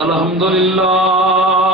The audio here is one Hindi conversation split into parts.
अल्हम्दुलिल्लाह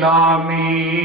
मिलामीन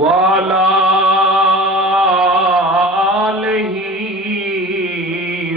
वाला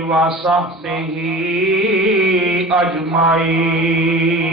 वसहबिही अजमाइन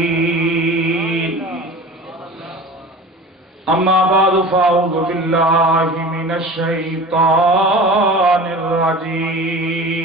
अम्मा बाद फाउज़ु बिल्लाहि मिनश शैतानिर रजीम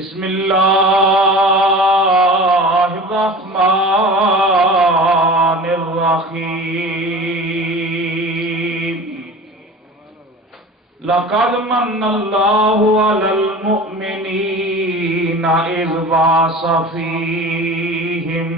बिस्मिल्लाहिर रहमानिर रहीम लक़द मन्नल्लाहु अलल मुअमिनीना इज़ बाअस फ़ीहिम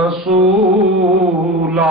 रसूला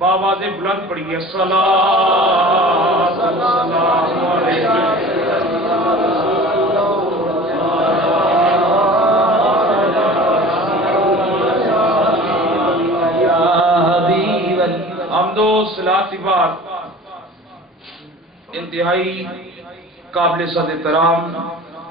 बाबा से बुलंद पढ़िए सलात सलाम अलैहि हमदो सलाती बात इंतहाई काबिल सद तराम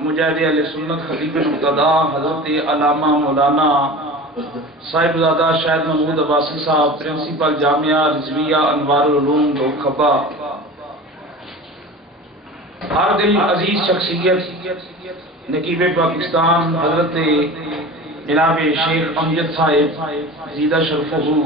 मुजाहिद सुन्नत खतीब मुक्तदा हज़रत अलामा मौलाना साहिबजादा शायद महमूद अब्बासी साहब, प्रिंसिपल जामिया रिजविया, अनवारुल दो खब्बा। हर दिल अज़ीज़ शख्सियत, नकीब पाकिस्तान, हज़रत जनाब शेख अमजद साहिब, जीदा शरफहू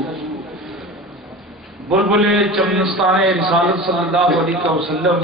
बुलबुल चमनस्तान रिसालत सल्लल्लाहु अलैहि वसल्लम,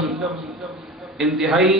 इंतहाई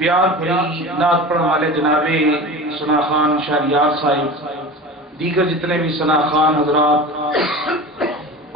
प्यार भरी नात पढ़ने वाले जनाबे, सना खान, शहरियार साहिब, दीगर जितने भी सना खान हजरात,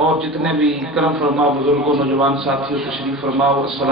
और जितने भी करम फरमा बुज़ुर्गों नौजवान साथियों, तशरीफ़ फरमाओ सब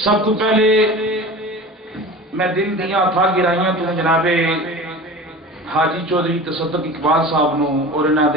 सबको पहले मैं दिल दिया था गिराइया तुम जनाबे हाजी चौधरी तसदक इकबाल साहब न और इन्हों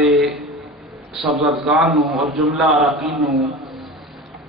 सबजादगान और जुमला अरकीन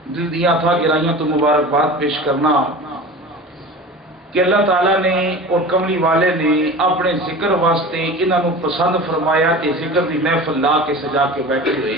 दिल दिया था गिराइयों तो मुबारकबाद पेश करना। कि अल्लाह तला ने और कमली वाले ने अपने ज़िक्र वास्ते इन्हों पसंद फरमाया कि ज़िक्र की महफल ला के सजा के बैठे हुए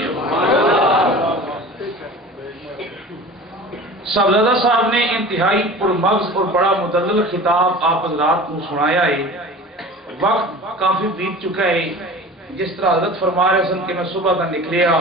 साहबजादा साहब ने इंतहाई पुरमग्ज और बड़ा मुदल खिताब आप हजरात को सुनाया है। वक्त काफ़ी बीत चुका है। जिस तरह हज़रत फरमा रहे सन कि मैं सुबह का निकलिया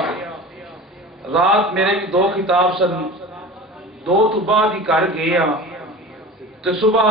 रात मेरे दो खिताब सन, दो तो बाद ही घर गए तो सुबह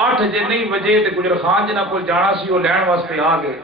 अठ जे नहीं बजे तो गुजर खान जिन्हों को जाना सी लैन वास्ते आ गए।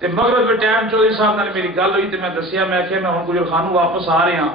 तो मगर फिर टाइम चौधरी साहब न मेरी गल हुई तो मैं दसिया मैं आखिया मैं हूँ गुजर खान वापस आ रहा।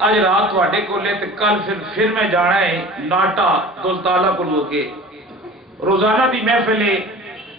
अज रात थोड़े को कल फिर फिर मैं जाना है नाटा दुलताला को रोज़ाना भी महफिल है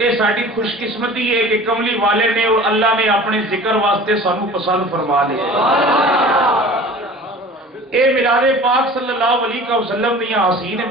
खुशकिस्मती है ਖੁਸ਼ਕਿਸਮਤੀ ਹੈ ਕਿ ਕਮਲੀ ਵਾਲੇ ਨੇ ਔਰ ਅੱਲਾ ਨੇ ਆਪਣੇ ਜ਼ਿਕਰ ਵਾਸਤੇ ਸਾਨੂੰ ਪਸੰਦ ਫਰਮਾ ਲਿਆ ਇਹ ਮਿਲਾਦੇ ਪਾਕ ਸੱਲੱਲਾਹੁ ਅਲੈਹਿ ਵਸੱਲਮ ਦੀਆਂ ਹਸੀਨ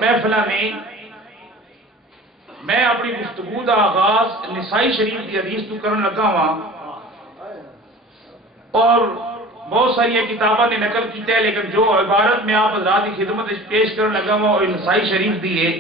मैं अपनी गुफ्तगू का आगाज़ निसाई शरीफ की हदीस तू कर लगा वा। और बहुत सारिया किताबों ने नकल किया लेकिन जो इबारत में आप हजरा की खिदमत पेश कर लगा वा और नसाई शरीफ दी है।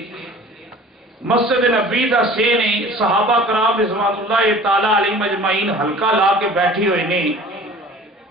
मस्जिद नबी का से ने सहाबा कराम रिजवानुल्लाह ताला अलैहि मजमाइन हल्का ला के बैठे हुए ने।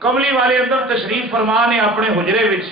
कमली वाले अंदर तशरीफ़ फरमा ने अपने हुजरे विच।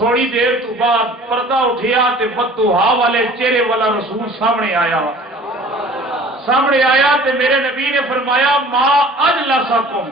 थोड़ी देर तो बाद पर्दा उठिया ते बदुहा वाले चेहरे वाला रसूल सामने आया। सामने आया ते मेरे नबी ने फरमाया, माँ अज लसाकुम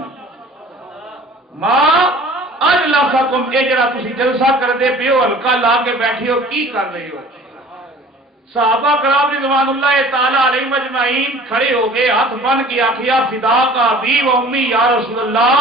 माँ अज लसाकुम ये जरा तुम जलसा करते पे हो हल्का ला के बैठे हो की कर रहे हो? साहबा कराम अलैहि मजमाइन खड़े हो गए, हाथ बन के आखिया फिदा का व उम्मी, या रसूलुल्लाह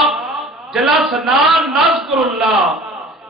जलसना नज़कुरुल्लाह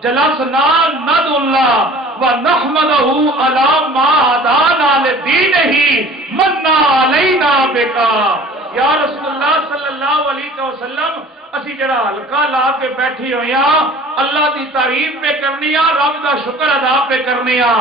जलसना नदुल्लाह, व नहमदहु अला मा हदाना लिदीनिही, मन्ना अलैना बिका। या रसूलुल्लाह सल्लल्लाहु अलैहि ਅਸੀਂ ਜਿਹੜਾ ਹਲਕਾ ਲਾ ਕੇ ਬੈਠੇ ਹੋਇਆ ਅੱਲਾ ਦੀ ਤਾਰੀਫ ਪੇ ਕਰਨੀ ਆ ਰੱਬ ਦਾ ਸ਼ੁਕਰ ਅਦਾ ਪੇ ਕਰਨੇ ਆ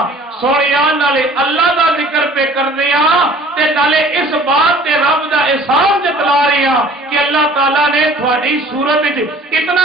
ਸੋਹਣਿਆ ਨਾਲੇ ਅੱਲਾ ਦਾ ਜ਼ਿਕਰ ਪੇ ਕਰਨੇ ਆ ਤੇ ਨਾਲੇ ਇਸ ਬਾਤ ਤੇ ਰੱਬ ਦਾ ਇਹਸਾਨ ਜਤਲਾ ਰਹੇ ਆ ਕਿ ਅੱਲਾ ਤਾਲਾ ਨੇ ਤੁਹਾਡੀ ਸੂਰਤ ਵਿੱਚ ਕਿਤਨਾ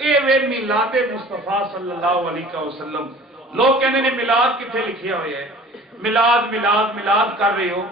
ਇਹ ਵੇ ਮਿਲਾਦੇ ਮੁਸਤਫਾ ਸੱਲੱਲਾਹੁ ਅਲੈਹਿ ਵਸੱਲਮ ਲੋਕ ਕਹਿੰਦੇ ਨੇ ਮਿਲਾਦ ਕਿੱਥੇ ਲਿਖਿਆ ਹੋਇਆ ਹੈ ਮਿलाद मिलाद मिलाद कर रहे हो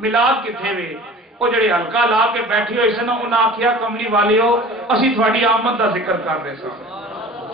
ਮਿਲਾਦ ਕਿੱਥੇ ਵੇ ਉਹ ਜਿਹੜੇ ਹਲਕਾ ਲਾ ਕੇ ਬੈਠੇ ਹੋਏ ਸਨ ਉਹਨਾਂ ਆਖਿਆ ਕਮਲੀ ਵਾਲਿਓ ਅਸੀਂ ਤੁਹਾਡੀ ਆਮਦ ਦਾ ਜ਼ਿਕਰ ਕਰ ਰਹੇ ਸਾਂ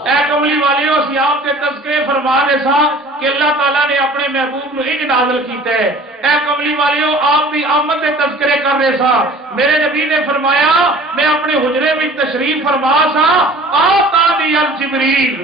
ਐ ਕਮਲੀ ਵਾਲਿਓ ਅਸੀਂ ਆਪ ਤੇ ਤਜ਼ਕਰੇ ਫਰਮਾ ਰਹੇ ਸਾਂ ਕਿ ਅੱਲਾਹ ਤਾਲਾ ਨੇ ਆਪਣੇ ਮਹਿਬੂਬ ਨੂੰ ਇੰਜ ਨਾਜ਼ਲ ਕੀਤਾ ਹੈ ਐ ਕਮਲੀ ਵਾਲਿਓ ਆਪ ਦੀ ਆਮਦ ਦੇ ਤਜ਼ਕਰੇ ਕਰ ਰਹੇ ਸਾਂ ਮੇਰੇ ਨਬੀ ਨੇ ਫਰਮਾਇਆ ਮੈਂ ਆਪਣੇ ਹੁਜਰੇ ਵਿੱਚ ਤਸ਼ਰੀਫ ਫਰਮਾ ਸਾਂ ਆ ਤਾਨੀ ਅਲ ਜਿਬਰੀਲ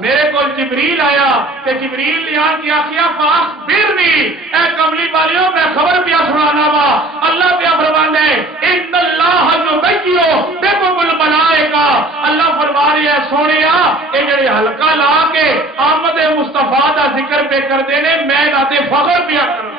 मेरे को जिबरील आया ते जिबरील ने आके आखिया फाख बिरनी ए कमली वालियों मैं खबर पिया सुनाना वा। अल्लाह पिया फरमाने इन अल्लाह जो बैठियो देखो कुल मलाइका अल्लाह फरमा है, सोनिया ए जेड़े हलका ला के आमद मुस्तफ़ा दा ज़िक्र पे करदे ने, मैं नाते फखर पिया करना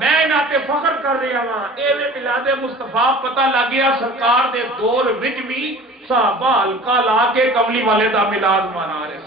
मैं नाते फखर कर रहा वा। ए मिलादे मुस्तफ़ा पता लग गया सरकार दे दौर विच भी साहबा हल्का ला के कमली वाले का मिलाद मना रहे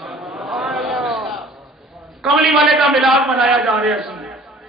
कमली वाले का मिलाद मनाया जा रहा सी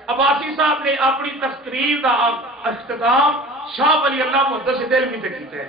अबासी साहब ने अपनी तकरीर का अख्ताम शाह वली अल्लाह मुहदस दिलवी से किया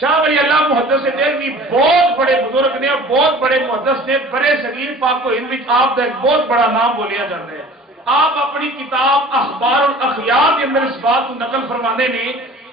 शाह वली अल्लाह मुहदस दिलवी बहुत बड़े बुज़ुर्ग ने और बहुत बड़े मुहदस ने, बड़े सगीर पाको हिंद आप का एक बहुत बड़ा नाम बोलिया जाता है। आप अपनी किताब अखबार और अखियार के अंदर इस बात को नकल फरमाने ने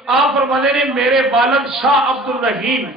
आप फरमाने ने मेरे बालक शाह अब्दुल रहीम।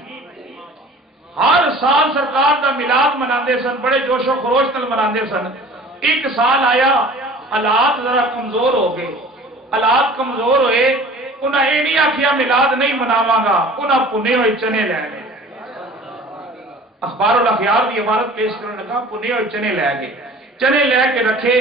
हर साल सरकार का मिलाद मनाते सन, बड़े जोशो खरोश नाल मनाते सन। एक साल आया, हालात जरा कमज़ोर हो गए। हालात कमज़ोर हुए, उन्हें ये नहीं आखिया, मिलाद नहीं मनावागा। उन्हें पुने हुए चने लै गए अखबार अखियार की इमारत पेश करने लगा पुने हुए चने लै गए चने लैके रखे,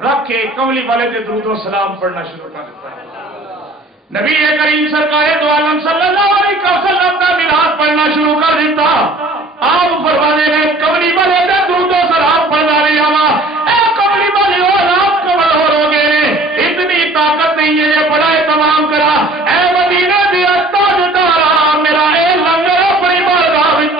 रख के कमली वाले के दरूदो सलाम पढ़ना शुरू कर दिता। नबी करीम सरकार दो आलम सल्लल्लाहु अलैहि वसल्लम का मिलाद पढ़ना शुरू कर दिता। आप फरमाने में कमली वाले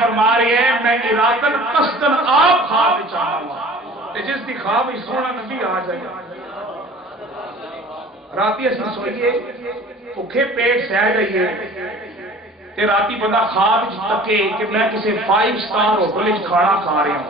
फरमा रहे खाब चाहूँगा। पेट सह जाइए तो बंदा खाब तके मैं किसी फाइव स्टार होटल खाना खा रहा हूँ।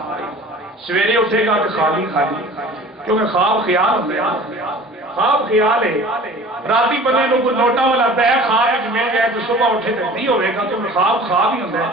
सवेरे उठेगा तो खाली खाली क्योंकि खाब ख्याल होंगे। खाब ख्याल है। राती बंद नोटा लोटा वाला पै खाब मिल जाए तो सुबह उठे तो नहीं होगा क्योंकि खाब खा ही होंगे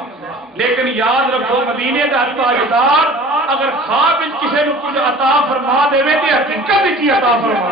लेकिन याद रखो, मदीने का ताजदार अगर खाब किसी को कुछ अता फरमा देवे तो हकीकत की अता फरमा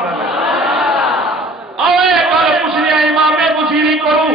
आए कल पुछने इमामे मुसीरी करूँ।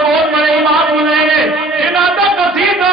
बहुत बड़े इमाम गुजरे इन्हों तक असीदा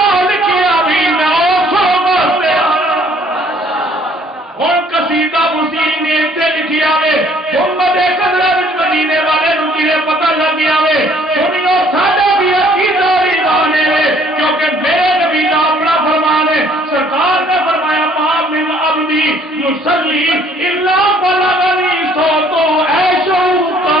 देखी आवे गुंबद कदरा विच मदीने वाले नु किवें पता लग आवे सुनियो साडा भी अकीदा ईमान है क्योंकि मेरे नबी दा अपना फरमान है, सरकार ने फरमाया मा मिन अब्दी युसल्ली इल्ला बलगनी सो तो ऐशो का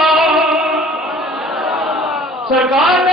सरकार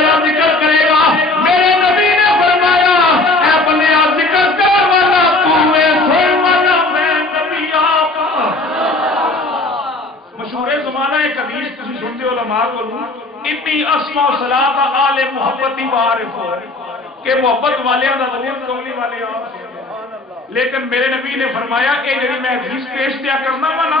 लेकिन मेरे नबी ने फरमाया जी मैं हदीस पेश दिया करना वा ना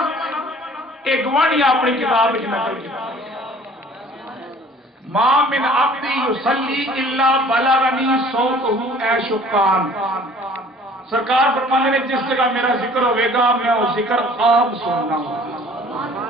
ये गवाणी अपनी किताब माँ मिन अब्दी युसल्ली इल्ला ने, जिस जगह मेरा ज़िक्र होगा मैं ज़िक्र आप सुनना हूँ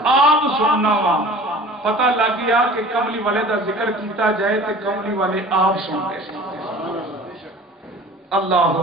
आप सुनना हूँ पता लग गया कि कमली वाले का ज़िक्र किया जाए तो कमली वाले आप ਸੁਣਦੇ अल्लाह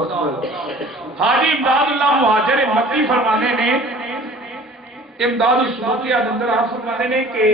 हाजी इमदादुल्लाह मुहाजर मती फरमाने ने इमदाद अंदर आप फरमाने ने कि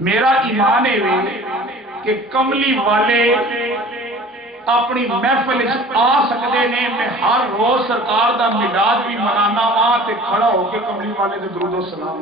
मेरा ईमान है कि कमली वाले अपनी महफिल आ सकते ने। मैं हर रोज सरकार का मिलाद भी मनाना वा तो खड़ा होकर कमली वाले के दरूदो सलाम।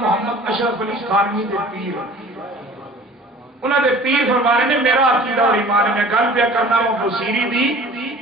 मोहम्मद अशरफ अली खानवी के पीर। उन्होंने पीर फरमा ने मेरा अकीदा और ईमान मैं गल पे करना वो दी।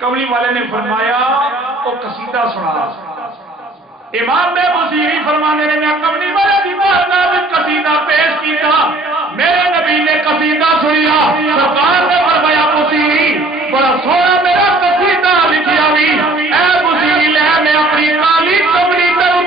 कमली वाले ने फरमाया कसीदा सुना। इमाम ने मसीही फरमाने ने मैं कमली वाले की बारगाह कसीदा पेश किया मेरे नबी ने कसीदा सुनिया। सरकार ने फरमाया मसीही बड़ा सोना मेरा कसीदा लिखिया भी मैं अपनी काली कमली तेरे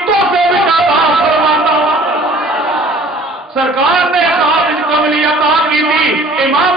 सरकार ने कहा कमली अदा की इमाम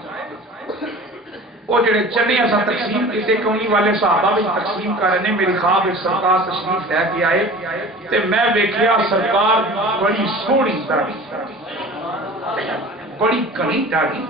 ਉਹ ਜਿਹੜੇ ਚੰਨੇ ਅਸਾਂ ਤਕਸੀਮ ਕੀਤੇ ਕਮਲੀ ਵਾਲੇ ਸਹਾਬਾ ਵਿੱਚ ਤਕਸੀਮ ਕਰ ਰਹੇ ਨੇ ਮੇਰੀ ਖਾਬ ਵਿੱਚ ਸਰਕਾਰ ਤਸ਼ਰੀਫ ਲੈ ਕੇ ਆਏ ਤੇ ਮੈਂ ਵੇਖਿਆ ਸਰਕਾਰ ਬੜੀ ਸੋਹਣੀ ਦਾੜੀ ਬੜੀ ਘਣੀ ਦਾੜੀ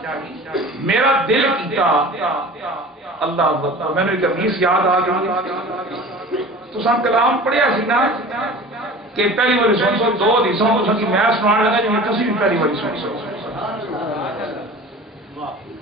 ਮੇਰਾ ਦਿਲ ਕੀਤਾ ਅੱਲਾਹ ਅਕਬਰ ਮੈਨੂੰ ਇੱਕ ਹਦੀਸ ਯਾਦ ਆ ਗਈ ਤੁਸੀਂ ਕਲਾਮ ਪੜਿਆ ਸੀ ਨਾ ਕਿ ਪਹਿਲੀ ਵਾਰੀ ਸੁਣ ਸੋ ਦੋ ਹਦੀਸਾਂ ਤੁਸੀਂ ਕਿ ਮੈਂ ਸੁਣਾਉਣ ਲੱਗਾ ਜਿਵੇਂ ਤੁਸੀਂ ਵੀ ਪਹਿਲੀ ਵਾਰੀ ਸੁਣ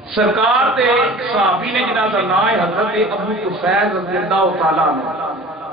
सरकार के सहाबी ने जिन्हों का नाम है, हज़रत अबू कुसैन रजीदा उताला ने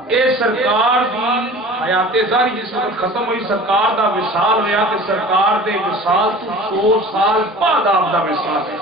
यह सरकार की हयाते सारी जिस वक्त खत्म हुई, सरकार का विशाल होया तो सरकार के विशाल तो सौ साल बाद आपका विशाल है।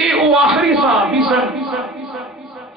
ये आखिरी सहाबी सन।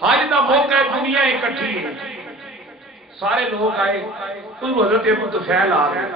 हज का मौका है, दुनिया इकट्ठी है। सारे लोग आए कोई हज़रत अबू तुफैल आ गए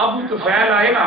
अबू तुफैल आए ना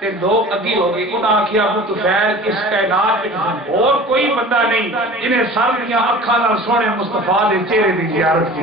ते दो अगी हो गई। उन्हें आखिया अबू तुफैल इस कायनात में और कोई बंदा नहीं, जिन्हें सर दिया अखा ना सोने मुस्तफ़ा के चेहरे की जियारत की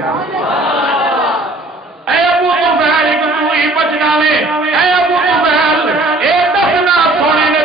अबू तुफैल बचना ने अबू तुफैल ए दसना सोने ने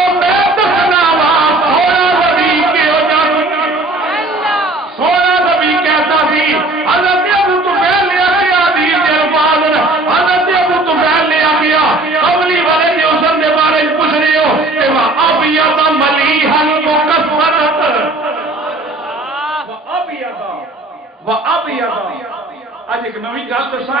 अब एक नवी गल दसा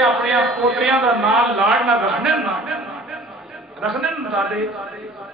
अपने पोतरिया का नाम लाड़ रखने रखने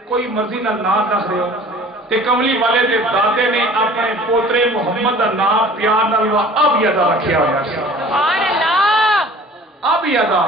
कोई मर्ज़ी ना नाम रख कमली वाले के दाते ने अपने पोतरे मुहम्मद का ना प्यार अब अदा रखा अब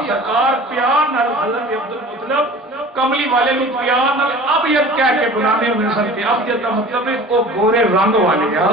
सरकार प्यार मतलब कमली वाले प्यार अब यद कह के बुलाने हुए सकते अब जब का तो मतलब है वो गोरे रंग वाले आ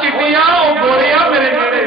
चिटिया वो गोरे आ मेरे नेड़े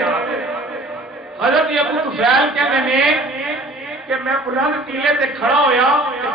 हज़रत अबू तुफैल कहने ने कि मैं बुलंद टीले से खड़ा होया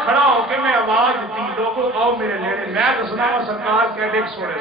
खड़ा होके मैं आवाज़ दी, लोगों आओ मेरे नेड़े मैं तो दसना वा सरकार कहते सोने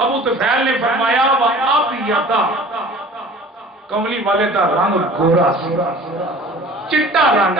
अबू तुफैल ने फरमाया, वह, अब यादा कमली वाले का रंग गोरा चिट्टा रंग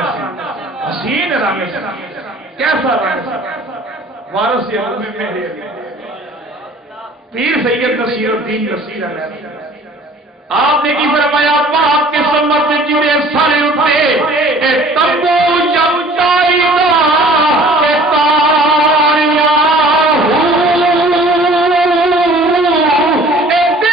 हसीन रंग कैसा रंग वारस में मेरे पीर सैयद नसीरुद्दीन नसीर आपने की फरमाया, आपके सम्मत में जुड़े सारे उठे तंबू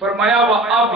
फरमाया, वह अब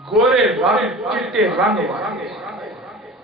गोरे रंग, चिट्टे रंग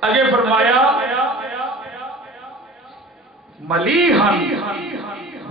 अगे फरमाया, मलीहन,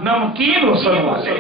नमकीन हुसन वाले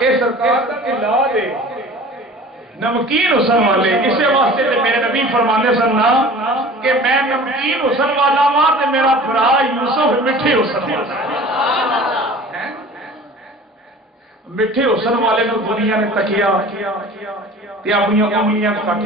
ए सरकार के लाल नमकीन हुसन वाले, इसे वास्ते ते मेरे नबी फरमाने सन ना, कि मैं नमकीन हुसन वाला वा, ते मेरा भरा यूसुफ मिठे हुसन वाला मिठे हुसन वाले को दुनिया ने तकिया, ते उंगलियाँ कट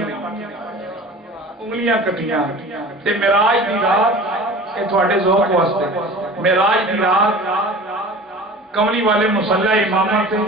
उंगलियाँ कटिया मिराज की रात ये थोड़े जोक वास्ते। मिराज की रात, कमली वाले मुसला इमाम से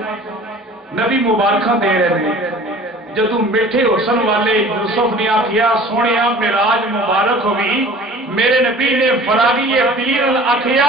नबी मुबारक दे रहे हैं जदू मिठे हुसन वाले यूसुफ ने आखिया सोने मिराज मुबारक होगी मेरे नबी ने फरागी पीर आखिया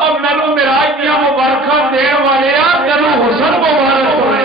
और मैनू मिराज दिया मुबारक देने वाले तेन हुसन मुबारक होने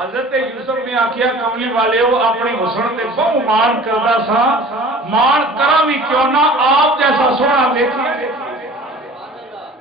हज़रत यूसुफ ने आखिया, कमली वाले, वो अपने हुसन से बहु मान करता सा। मान करा भी क्यों ना, आप जैसा सोना देखिए।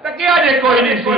तकिया जे कोई नहीं सुन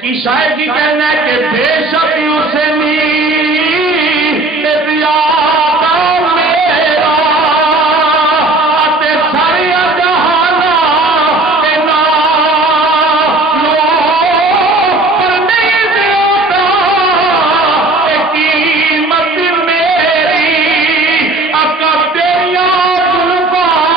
की शायद की कहना है कि बेशक यूसुफ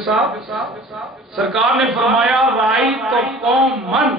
साहब, सरकार ने फरमाया, राई तो कौम मन।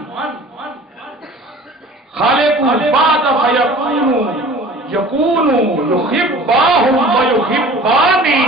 फयकूनु, यकूनु युहिब्बाहुम व युहिब्बानी।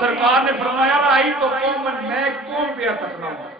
सरकार ने फरमाया, राई तो कौम मन, मैं कौम पे तकना हूँ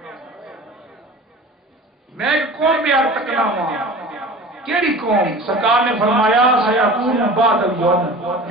मैं कौम पे तकना हूँ केड़ी कौम? सरकार ने फरमाया सयाकून बाद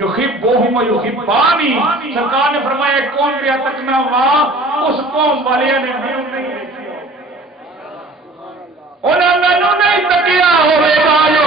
युखिब बोहुम युखिब पानी सरकार ने फरमाया, कौन गया तक ना हुआ? उस कौम वाले ने मैं नहीं उन्हें मैनू नहीं तकिया होगा